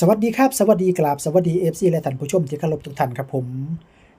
สวัสดีครับ สวัสดีกราบสวัสดี FC และท่านผู้ชมที่เคารพทุกท่านครับผม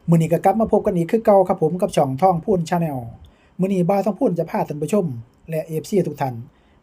มือนี้ก็กลับมาพบกันอีกคือเก่าครับผมกับช่องท่องพูนชาแนลมือนี้บ่าท่องพูนจะพาท่านผู้ชม และ FC ทุกท่าน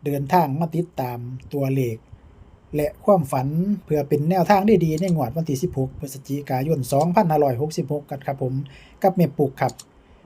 เดินทางมาติดตามตัวเลข และความฝันเพื่อเป็นแนวทางได้ดีในงวดวันที่ 16 พฤศจิกายน 2566 กันครับผมกับแม่ปุกครับ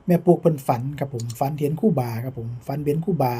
แม่ปุกเพิ่นฝันครับผมฝันเห็นคู่บาครับผมฝันเห็นคู่บา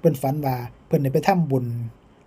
เพิ่นฝันว่าเพิ่นได้ไปทำบุญ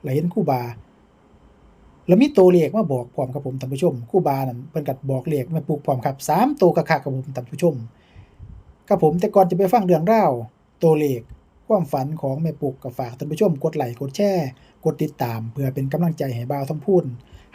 แล้วเห็นคู่บา แล้วมีตัวเลขมาบอกพร้อมกับผมท่านผู้ชมคู่บานั่นเพิ่นก็บอกเลขมาปลูกพร้อมครับสามตัวกระคักกับผมท่านผู้ชมกับผมแต่ก่อนจะไปฟังเรื่องราตัวเลขความฝันของแม่ปุกก็ฝากท่านผู้ชม กดไลค์กดแชร์กดติดตาม เพื่อเป็นกำลังใจให้บ่าวทั้งพูน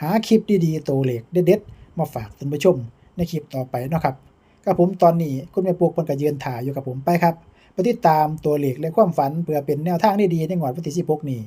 หาคลิปดีๆตัวเลขเด็ดๆมาฝากท่านผู้ชม ในคลิปต่อไปนะครับกับผมตอนนี้คุณแม่ปุกเพิ่นก็ยืนถ่ายอยู่กับผมไปครับไปติดตามตัวเลขและความฝันเพื่อเป็นแนวทางดีๆในงวดวันที่16นี้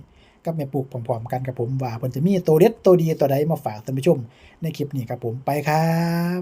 กับแม่ปลูกพร้อมๆกันครับผมว่าเพิ่นจะมีตัวเด็ดตัวดีตัวใดมาฝากท่านผู้ชมในคลิปนี้ครับผมไปครับ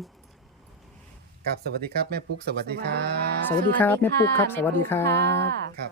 กับสวัสดีครับแม่ปุ๊กสวัสดีครับสวัสดีครับแม่ปุ๊กครับสวัสดีครับ ครับ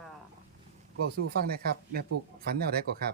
เว้าสู้ฟังหนะครับแม่ปุ๊กฝันแนวใดก่อนครับ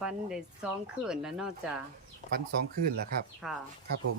ฟันได้สองคืนแล้วเนอกจากฝันสองคืนแล้วครับ ค่ะ ครับผม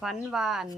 ฟันว่าอัน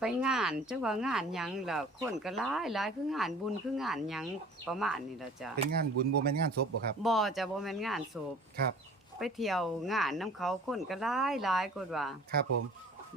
ไปงานจังว่างานหยังล่ะคนก็หลายหลายคืองานบุญคืองานหยังประมาณนี้ล่ะจ้ะเป็นงานบุญโมเมนงานศพบ่ครับบ่จะบ่แม่นงานศพครับ ไปเที่ยวงานน้ำเขาคนก็หลายหลายกว่า ครับผม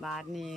บาดนี้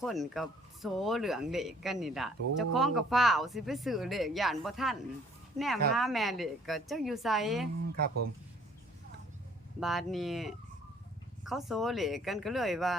คนก็โซเหลืองเหล็กกันนี่ล่ะโอ้ เจ้าของก็ฟ้าวสิไปซื้อเหล็กย่านบ่ทันแนมครับหาแม่เหล็กก็จักอยู่ไส อืมครับผมบาดนี้ เขาโซเหลกกันก็เลยว่า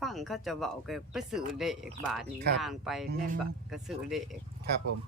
ฟังเขาจะเว้าก็ไปซื้อเลขบาทนี้ย่างไปในบะก็ซื้อเลขครับผม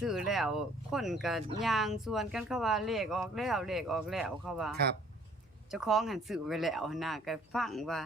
ซื้อแล้วคนก็ย่างส่วนกันเขาว่าเลขออกแล้วเลขออกแล้วเขาว่าครับ เจ้าของหันซื้อไว้แล้วนะก็ฟังว่า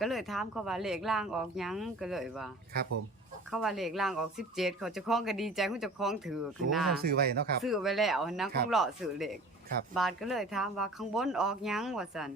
ก็เลยถามเขาว่าเลขล่างออกหยังก็เลยว่า ครับผมเขาว่าเลขล่างออก17เขาเจ้าของก็ดีใจของเจ้าของถือโอ้นะเราซื้อไว้เนาะครับซื้อไว้แล้วนะคขรัอบงหล่อซื้อเลขครับ บาทก็เลยถามว่าข้างบนออกหยังว่าซั่น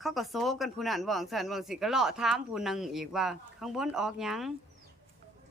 เขาก็โซกันผู้นั้นว่าจั่งซั่นว่าจั่งสิก็เลาะถามผู้นึงอีกว่า ข้างบนออกหยัง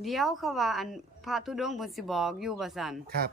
เดี๋ยวเขาว่าอันพระธุดงค์เพิ่นสิบอกอยู่ว่าซั่นครับ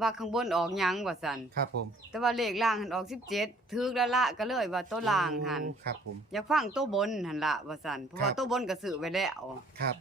ว่าข้างบนออกหยังว่าซั่นครับผมแต่ว่าเลขล่างหันออก17ถึกแล้วละก็เลยว่าตัวล่างหัน โอ้ครับผม อยากฟังตัวบนหันละว่าซั่นเพราะว่าครับตัวบนก็ซื้อไว้แล้ว ครับ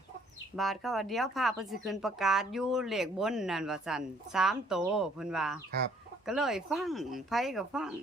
บาทเขาว่าเดี๋ยวพระเพิ่นสิขึ้นประกาศอยู่เลขบนนั่นว่าซั่นสามโตวเพิ่นว่า ครับ ก็เลยฟังไผก็ฟัง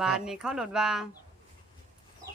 บานนี้เขาลดว่า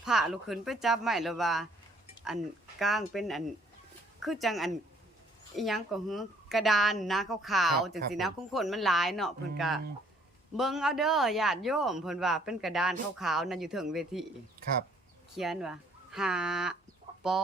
ผ่าลุกขึ้นไปจับไม้แล้วว่า อันกลางเป็นอันคือจังอันอีหยังก็หือกระดานนะขาวครัๆบจังสิครันะบคผมงคนมันหลายเนาะเพิ่นก็อืมเบิ่งเอาเด้อญาติโยมเพิ่นว่าเป็นกระดานขาวๆนั่นอยู่เทิงเวทีครับ เขียนว่าหาปอ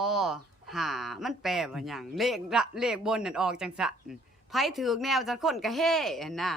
หามันแปลว่าหยังเลขละเลขบนนั่นออกจังซั่นไผถือแนวจังคนก็เฮ่อันน่ะ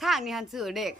ทางนี้หันซื้อเลข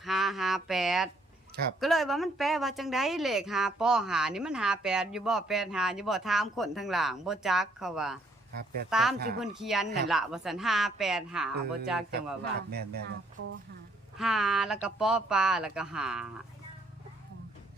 558 ครับ ก็เลยว่ามันแปลว่าจังไดเลขหาปอหานี่มันหาแปดอยู่บ่แปดหาอยู่บ่ถามคนทางหลังบ่จักเขาว่า ครับแปดตามแปดที่ห้เพิ่นเขียนนั่นล่ะว่าซั่นหาแปดหาเออบ่จักจังว่าคว่ารับแม่นแม่นหาแม่นโคหาหาแล้วก็ปอปลาแล้วก็หา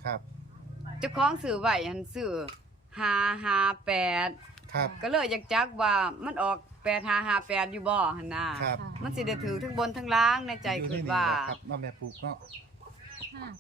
ครับเจ้าของซื้อไว้หันซื้อหาหาแปดครับ ก็เลยอยากจักว่ามันออกแปดหาหาแปดอยู่บ่หั่นน่ะครับ มันสิได้ถือทั้งบนทั้งล่างในใจอยู่คิดนี่ว่าแหละครับเนาะแม่ปุ๊กเนาะ ห้า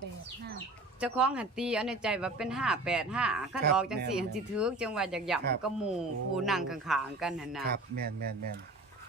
แปดห้าเจ้าของหันตีเอาในใจว่าเป็นห้าแปดห้าคันครับออกจังสี่แม่นหันสิถือจังว่าอยากหยับครับ ก็หมู่โอ้ผู้นั่งข้างๆกันหั่นน่ะครับแม่นแม่นแม่น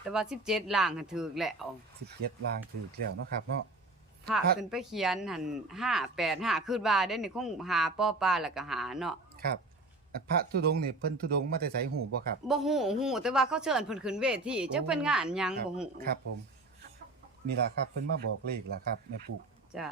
แต่ว่าสิบเจ็ดล่างหันถือแล้วสิบเจ็ดลางถือแล้วเนาะครับเนาะ พระครับ ขึ้นไปเขียนหันห้าแปดห้าคืนว่าได้นี่คงหาป้อปลาแล้วก็หาเนาะครับอันพระธุดงค์นี่เพิ่นธุดงค์มาแต่ไสหูบ่ครับ บ่ฮู้ฮู้แต่ว่าเขาเชิญเพิ่นขึ้นเวทีจะเป็นงานหยังครับบ่ฮู้ ครับผม นี่ล่ะครับเพิ่นมาบอกเลขล่ะครับแม่ปุ๊ก จ้ะ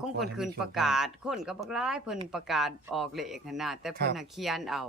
คงเพิ่นขึ้นประกาศ คนก็บักหลายเพิ่นประกาศออกเลขหั่นน่ะแต่เพิ่นน่ะเขียนเอา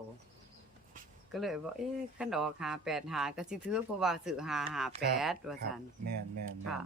ก็เลยว่าเอ๊ะคันออกหาแปดหาก็สิถือเพราะว่าซื้อหาหาแปดว่าครับซั่นแม่นแม่นแม่ค่ะน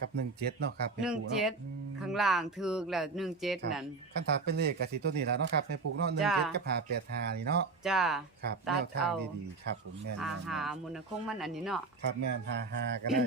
กับ17เนาะครับแม่หนึ่งปุ๊กเจ็ดเนาะอืมข้างล่างถือแล้วหนึ่งเจ็ดครับนั่นคันถามเป็นเลขก็สิตัวนี้ล่ะเนาะครับแม่ปุ๊กเนาะจ้า17กับ585นี่เนาะจ้าครับตัแนดวทางเอาดีๆครับผมแม่นหาแม่นหามุนคงมันอันนี้เนาะครับแม่น55ก็ได้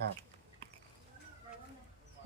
ครับ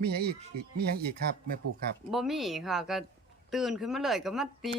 มีหยังอีกอีกมีหยังอีกครับแม่ปุ๊กครับบ่มีค่ะ ก็ตื่นขึ้นมาเลยก็มาตี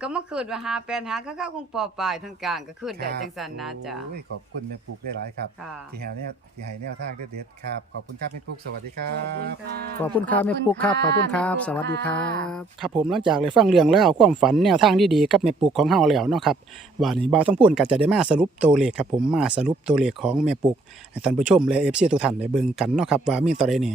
ก็มาคืนว่าหาแปลนหาข้าวๆคงปอปลายทางกลางก็คืนได้จังซั่นนะจ้ะโอ้ยขอบคุณแม่ปุ๊กได้หลายครับ ค่ะ ที่ให้แนวที่ให้แนวทางเด็ดๆครับ ขอบคุณครับแม่ปุ๊กสวัสดีครัขอบคุณบค่ะขอบขอบคุณครับขอบแม่คุณปุกครับค่ะขอบคุณครับแม่ปุ๊กสวัสดีครัค่ะบครับผมหลังจากเลยฟังเรื่องแล้วความฝันแนวทางที่ดีกับแม่ปุกของเฮาแล้วเนาะครับว่านี่บ่าวต้องพูดก็จะได้มาสรุปตัวเลขครับผมมาสรุปตัวเลขของแม่ปุกให้ท่านผู้ชมและ FC ทุกท่านได้เบิ่งกันเนาะครับว่ามีตัวใดแหน่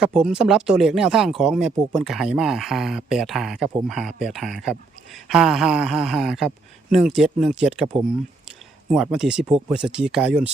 ครับผมสำหรับตัวเลขแนวทางของแม่ปุกเพิ่นก็ให้มา585ครับผม585ครับ5555ครับ1717ครับผมงวดวันที่ 16พฤศจิกายน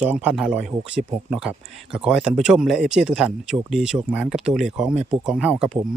2566 เนาะครับก็ขอให้ท่านผู้ชมและ FC ทุกท่านโชคดีโชคหมานกับตัวเลขของแม่ปุกของเฮาครับผม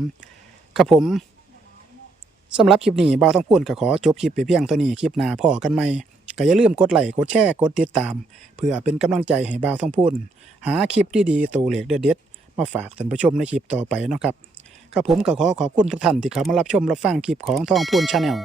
ครับผมสำหรับคลิปนี้บ่าวต้องพูดก็ขอจบคลิปไปเพียงเท่านี้คลิปหน้าพ่อกันใหม่ก็อย่าลืมกดไลค์กดแชร์กดติดตาม เพื่อเป็นกำลังใจให้บ่าวต้องพูดหาคลิปดีๆตัวเลขเด็ดๆ มาฝากท่านผู้ชมในคลิปต่อไปนะครับกับผมก็ขอขอบคุณทุกท่านที่เข้ามารับชมรับฟังคลิปของท่องพูนชาแนล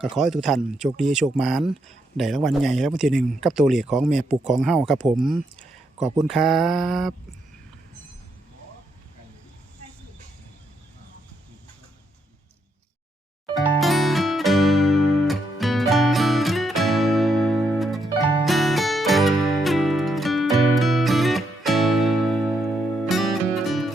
ก็ขอให้ทุกท่านโชคดีโชคหมานได้รางวัลใหญ่แล้ววันที่หนึ่งกับตัวเหลขของแม่ปุกของเฮ้าครับผม ขอบคุณครับ